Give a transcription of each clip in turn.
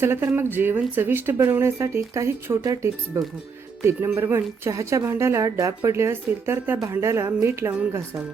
चला तर मग जेवण चविष्ट बनवण्यासाठी काही छोट्या टिप्स बघू. टिप नंबर वन चहाच्या भांड्याला डाग पडले असतील तर त्या भांड्याला मीठ लावून घासावं.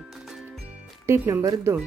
टिप नंबर दोन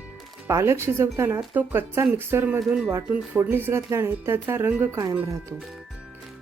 पालक शिजवताना तो कच्चा मिक्सरमधून वाटून फोडणीस घातल्याने त्याचा रंग कायम राहतो.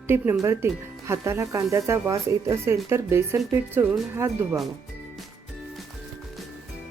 टिप नंबर तीन हाताला कांद्याचा वास येत असेल तर बेसन पीठ चोळून हात धुवावा.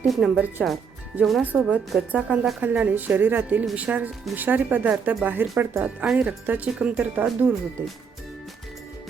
टिप नंबर चार जेवणासोबत कच्चा कांदा खाल्ल्याने शरीरातील विषार विषारी पदार्थ बाहेर पडतात आणि रक्ताची कमतरता दूर होते.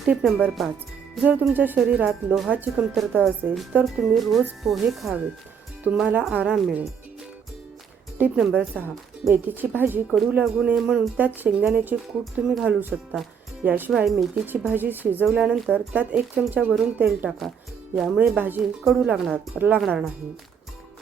टिप नंबर पाच. जर तुमच्या शरीरात लोहाची कमतरता असेल तर तुम्ही रोज पोहे खावेत तुम्हाला आराम मिळेल. टिप नंबर सहा. मेथीची भाजी कडू लागू नये म्हणून त्यात शेंगदाण्याचे कूट तुम्ही घालू शकता. याशिवाय मेथीची भाजी शिजवल्यानंतर त्यात एक चमचा वरून तेल टाका. यामुळे भाजी कडू लागणार लागणार नाही.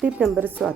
टिप नंबर सात.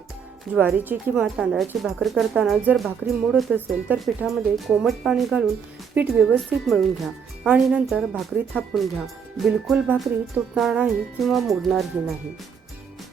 ज्वारीची किंवा तांदळाची भाकर करताना जर भाकरी मोडत असेल तर पिठामध्ये कोमट पाणी घालून पीठ व्यवस्थित मळून घ्या आणि नंतर भाकरी थापून घ्या. बिलकुल भाकरी तुटणार नाही किंवा मोडणारही नाही.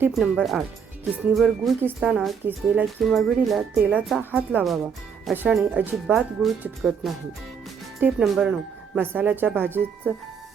टिप नंबर आठ. किसणीवर गुळ किसताना किसणीला किंवा विडीला तेलाचा हात लावावा. अशाने अजिबात गुळ चिटकत नाही. टिप नंबर नऊ. मसाल्याच्या भाजीचं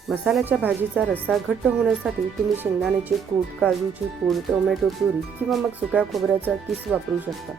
मसाल्याच्या भाजीचा रस्सा घट्ट होण्यासाठी तुम्ही शेंगदाण्याचे कूट काजूची पूड टोमॅटो प्युरी किंवा मग सुक्या खोबऱ्याचा किस वापरू शकता.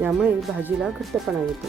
यामुळे भाजीला घट्टपणा येतो.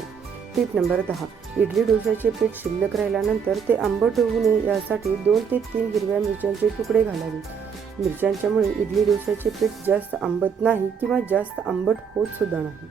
टीप नंबर दहा. इडली डोश्याचे पीठ शिल्लक राहिल्यानंतर ते आंबट होऊ नये यासाठी दोन ते तीन हिरव्या मिरच्यांचे तुकडे घालावे. मिरच्यांच्यामुळे इडली डोश्याचे पीठ जास्त आंबट नाही किंवा जास्त आंबट होत सुद्धा नाही.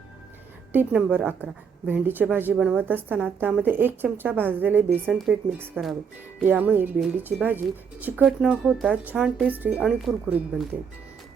टीप नंबर अकरा. भेंडीची भाजी बनवत असताना त्यामध्ये एक चमचा भाजलेले बेसन पीठ मिक्स करावे. यामुळे भेंडीची भाजी चिकट न होता छान टेस्टी आणि कुरकुरीत बनते.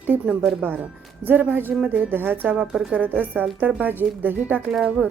टिप नंबर बारा. जर भाजीमध्ये दह्याचा वापर करत असाल तर भाजीत दही टाकल्यावर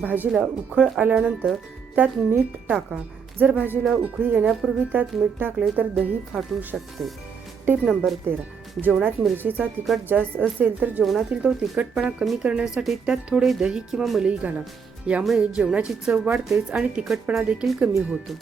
भाजीला उखळ आल्यानंतर त्यात मीठ टाका. जर भाजीला उकळी येण्यापूर्वी त्यात मीठ टाकले तर दही फाटू शकते. टिप नंबर तेरा. जेवणात मिरचीचा तिखट जास्त असेल तर जेवणातील तो तिखटपणा कमी करण्यासाठी त्यात थोडे दही किंवा मलई घाला. यामुळे जेवणाची चव वाढतेच आणि तिखटपणा देखील कमी होतो.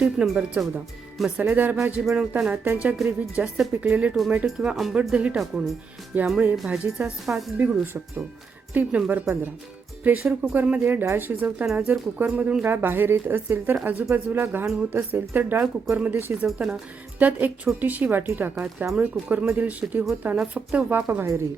टिप नंबर चौदा. मसालेदार भाजी बनवताना त्यांच्या ग्रेव्हीत जास्त पिकलेले टोमॅटो किंवा आंबट दही टाकू नये. यामुळे भाजीचा स्वाद बिघडू शकतो. टिप नंबर पंधरा. प्रेशर कुकरमध्ये डाळ शिजवताना जर कुकरमधून डाळ बाहेर येत असेल तर आजूबाजूला घाण होत असेल तर डाळ कुकरमध्ये शिजवताना त्यात एक छोटीशी वाटी टाका. त्यामुळे कुकरमधील शिटी होताना फक्त वाफ बाहेर येईल.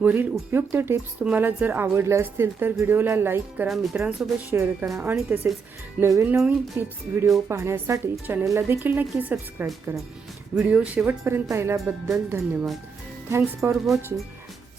वरील उपयुक्त टिप्स तुम्हाला जर आवडल्या असतील तर व्हिडिओला लाईक करा मित्रांसोबत शेअर करा आणि तसेच नवीन नवीन टिप्स व्हिडिओ पाहण्यासाठी चॅनलला देखील नक्की सबस्क्राईब करा. व्हिडिओ शेवटपर्यंत पाहिल्याबद्दल धन्यवाद. Thanks for watching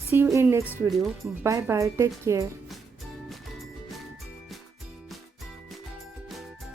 see you in next video bye bye take care